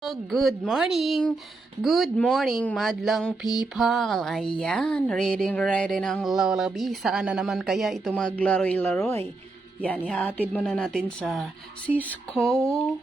Good morning! Good morning, madlang people! Ayan, ready ready ng Lola B. Saan na naman kaya ito maglaroy-laroy? Yan, ihatid muna natin sa Cisco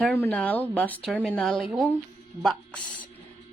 Terminal, bus terminal, yung box.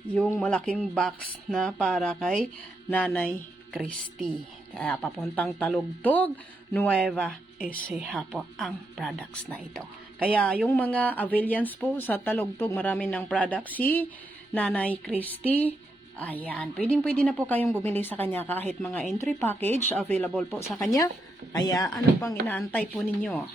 Yung malaking box na para kay Nanay Christy. Kaya papuntang Talugtog, Nueva Ecija po ang products na ito. Kaya yung mga availians po sa Talugtog, marami ng products si Nanay Christy. Ayan, pwedeng pwede na po kayong bumili sa kanya kahit mga entry package available po sa kanya. Kaya ano pang inaantay po ninyo?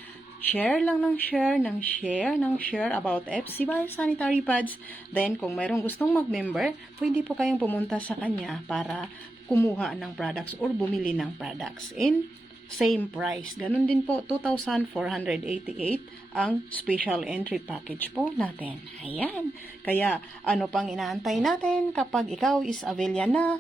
Share lang ng share, ng share, ng share about FC by Sanitary Pads. Then, kung mayroong gustong mag-member, pwede po kayong pumunta sa kanya para kumuha ng products or bumili ng products in same price. Ganun din po, 2,488 ang special entry package po natin. Ayan. Kaya, ano pang inaantay natin kapag ikaw is availan na,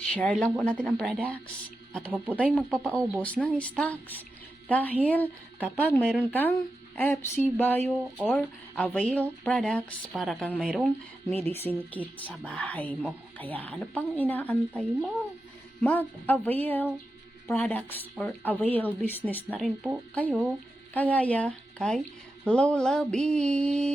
share lang po natin ang products. At huwag po tayong magpapaubos ng stocks. Dahil kapag mayroon kang FC Bio or Avail products para kang mayroong medicine kit sa bahay mo. Kaya ano pang inaantay mo? Mag-avail products or avail business na rin po kayo kagaya kay Lola B.